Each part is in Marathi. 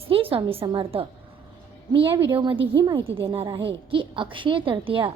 श्री स्वामी समर्थ मी या व्हिडिओमध्ये ही माहिती देणार आहे की अक्षय तृतीया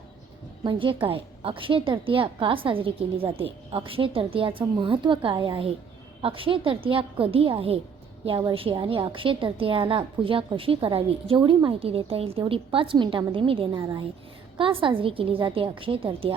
म्हणजे काय? अक्षय तृतीया का साजरी केली जाते? अक्षय तृतीयाचं महत्त्व काय आहे? अक्षय तृतीया कधी आहे यावर्षी आणि अक्षय तृतीयाला पूजा कशी करावी? जेवढी माहिती देता येईल तेवढी पाच मिनिटामध्ये मी देणार आहे. का साजरी केली जाते अक्षय तृतीया?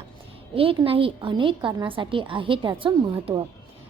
एक नाही अनेक कारणासाठी आहे त्याचं महत्त्व.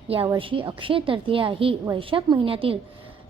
यावर्षी अक्षय तृतीया ही वैशाख महिन्यातील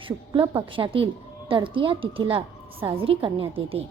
शुक्ल पक्षातील तृतीया तिथीला साजरी करण्यात येते.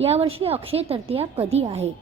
यावर्षी अक्षय तृतीया कधी आहे?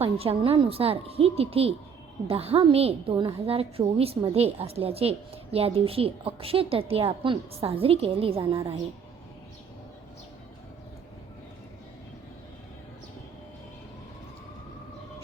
पंचांगणानुसार ही तिथी दहा मे दोन हजार चोवीसमध्ये असल्याचे या दिवशी अक्षय तृतीया आपण साजरी केली जाणार आहे.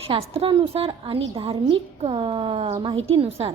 शास्त्रानुसार आणि धार्मिक माहितीनुसार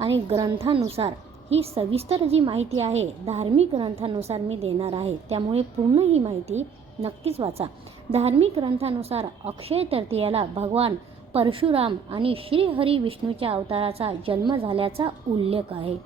आणि ग्रंथानुसार. ही सविस्तर जी माहिती आहे धार्मिक ग्रंथानुसार मी देणार आहे. त्यामुळे पूर्ण ही माहिती नक्कीच वाचा. धार्मिक ग्रंथानुसार अक्षय तृतीयाला भगवान परशुराम आणि श्रीहरी विष्णूच्या अवताराचा जन्म झाल्याचा उल्लेख आहे.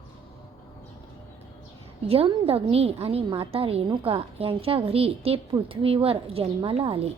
यमदग्नी आणि माता रेणुका यांच्या घरी ते पृथ्वीवर जन्माला आले.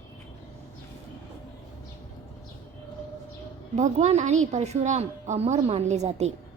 भगवान आणि परशुराम अमर मानले जाते.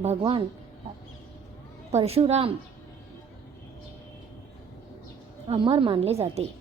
भगवान परशुराम अमर मानले जाते.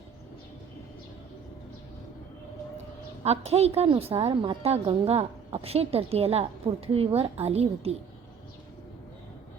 आख्यायिकानुसार माता गंगा अक्षय तृतीयेला पृथ्वीवर आली होती.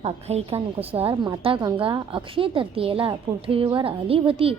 आख्यायिकानुसार माता गंगा अक्षय तृतीयेला पृथ्वीवर आली होती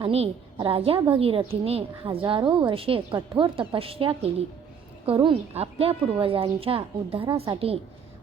आणि राजा भगीरथीने हजारो वर्षे कठोर तपस्या केली करून आपल्या पूर्वजांच्या उद्धारासाठी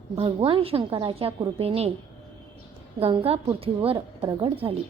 भगवान शंकराच्या कृपेने गंगा पृथ्वीवर प्रगट झाली.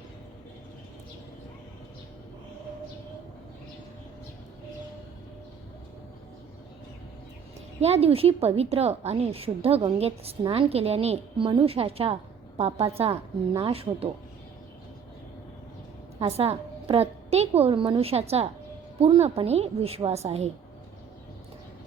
या दिवशी पवित्र आणि शुद्ध गंगेत स्नान केल्याने मनुष्याच्या पापाचा नाश होतो. असा प्रत्येक मनुष्याचा पूर्णपणे विश्वास आहे.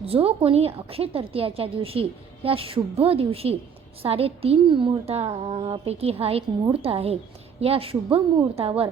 जो कोणी अक्षय तृतीयाच्या दिवशी या शुभ दिवशी साडेतीन मुहूर्तापैकी हा एक मुहूर्त आहे. या शुभ मुहूर्तावर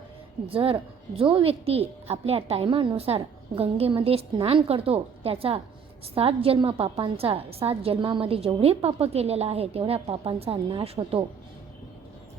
जर जो व्यक्ती आपल्या टायमानुसार गंगेमध्ये स्नान करतो त्याचा सात जन्म पापांचा सात जन्मामध्ये जेवढे पाप केलेला आहे तेवढ्या पापांचा नाश होतो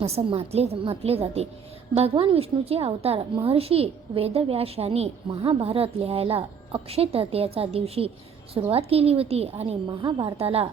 असं मातले म्हटले जाते. भगवान विष्णूचे अवतार महर्षी वेदव्यास यांनी महाभारत लिहायला अक्षय तृतीयाच्या दिवशी सुरुवात केली होती आणि महाभारताला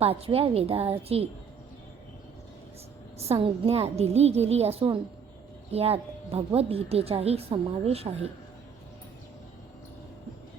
पाचव्या वेदाची संज्ञा दिली गेली असून यात भगवद्गीतेचाही समावेश आहे.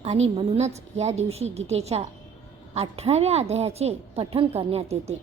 आणि म्हणूनच या दिवशी गीतेच्या अठराव्या अध्यायाचे पठण करण्यात येते.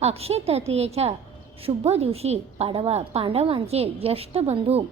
अक्षय तृतीयेच्या शुभ दिवशी पाडवा पांडवांचे ज्येष्ठ बंधू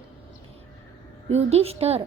युधिष्ठर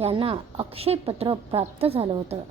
यांना अक्षयपत्र प्राप्त झालं होतं.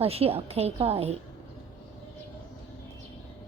अशी आख्यायिका आहे.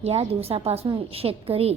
या दिवसापासून शेतकरी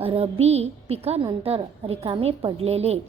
रब्बी पिकानंतर रिकामे पडलेले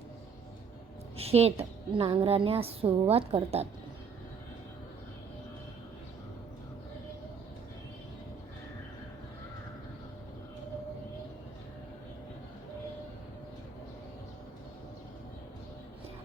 शेत नांगरण्यास सुरुवात करतात.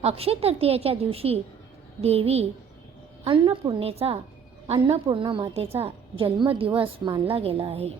अक्षय तृतीयाच्या दिवशी देवी अन्नपूर्णेचा अन्नपूर्ण मातेचा जन्मदिवस मानला गेला आहे.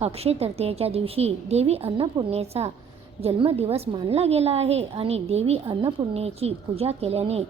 अक्षय तृतीयेच्या दिवशी देवी अन्नपूर्णेचा जन्मदिवस मानला गेला आहे आणि देवी अन्नपूर्णेची पूजा केल्याने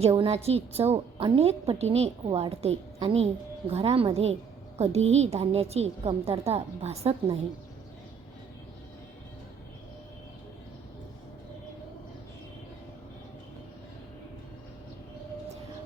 जेवणाची चव अनेक पटीने वाढते आणि घरामध्ये कधीही धान्याची कमतरता भासत नाही.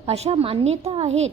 अशा मान्यता आहेत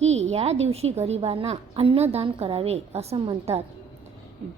की या दिवशी गरिबांना अन्नदान करावे असं म्हणतात.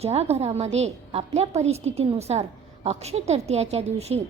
ज्या घरामध्ये आपल्या परिस्थितीनुसार अक्षय तृतीयाच्या दिवशी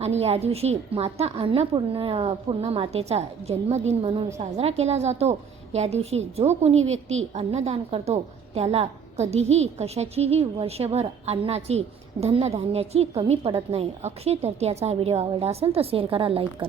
आणि या दिवशी माता अन्नपूर्ण पूर्ण मातेचा जन्मदिन म्हणून साजरा केला जातो या दिवशी जो कोणी व्यक्ती अन्नदान करतो त्याला कधीही कशाचीही वर्षभर अन्नाची धन्नधान्याची कमी पडत नाही. अक्षय तृतीयाचा हा व्हिडिओ आवडला असेल तर शेअर करा लाईक करा.